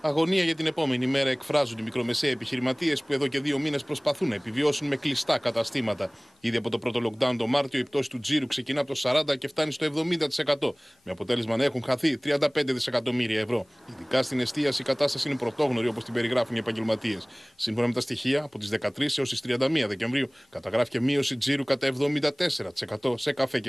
Αγωνία για την επόμενη μέρα εκφράζουν οι μικρομεσαίοι επιχειρηματίες που εδώ και δύο μήνες προσπαθούν να επιβιώσουν με κλειστά καταστήματα. Ήδη από το πρώτο lockdown το Μάρτιο η πτώση του τζίρου ξεκινά από το 40% και φτάνει στο 70%. Με αποτέλεσμα να έχουν χαθεί 35 δισεκατομμύρια ευρώ. Ειδικά στην εστίαση η κατάσταση είναι πρωτόγνωρη όπως την περιγράφουν οι επαγγελματίες. Σύμφωνα με τα στοιχεία, από τις 13 έως τις 31 Δεκεμβρίου καταγράφηκε μείωση τζίρου κατά 74% σε καφέ και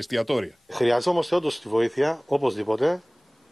εστιατόρια. Χρειαζόμαστε όντως τη βοήθεια οπωσδήποτε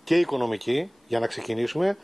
και οικονομική για να ξεκινήσουμε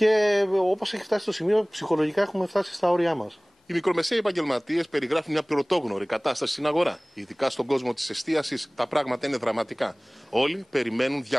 και όπως έχει φτάσει στο σημείο, ψυχολογικά έχουμε φτάσει στα όρια μας. Οι μικρομεσαίοι επαγγελματίες περιγράφουν μια πρωτόγνωρη κατάσταση στην αγορά. Ειδικά στον κόσμο της εστίασης, τα πράγματα είναι δραματικά. Όλοι περιμένουν 200.000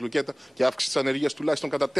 λουκέτα και αύξηση της ανεργίας τουλάχιστον κατά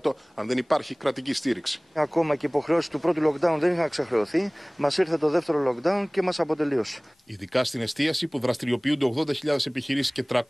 4% αν δεν υπάρχει κρατική στήριξη. Ακόμα και οι υποχρεώσει του πρώτου lockdown δεν είχαν ξεχρεωθεί. Μας ήρθε το δεύτερο lockdown και μας αποτελείωσε. Ειδικά στην εστίαση που δραστηριοποιούνται 80.000 επιχειρήσεις και 330.000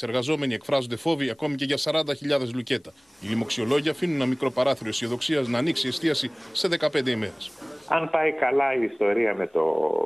εργαζόμενοι εκφράζονται φόβοι ακόμη και για 40.000 λουκέτα. Οι λοιμοξιολόγοι αφήνουν ένα μικρό παράθυρο αισιοδοξίας να ανοίξει η εστίαση σε 15 ημέρες. Αν πάει καλά η ιστορία με το,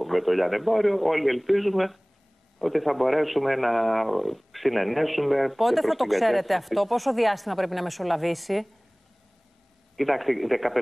με το λιανεμπόριο, όλοι ελπίζουμε ότι θα μπορέσουμε να συνενέσουμε. Πότε θα το ξέρετε αυτό, πόσο διάστημα πρέπει να μεσολαβήσει; Κοιτάξτε,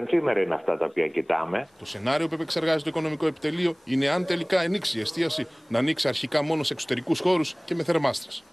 15 ημέρα είναι αυτά τα οποία κοιτάμε. Το σενάριο που επεξεργάζει το οικονομικό επιτελείο είναι αν τελικά ανοίξει η εστίαση να ανοίξει αρχικά μόνο σε εξωτερικούς χώρους και με θερμάστρες.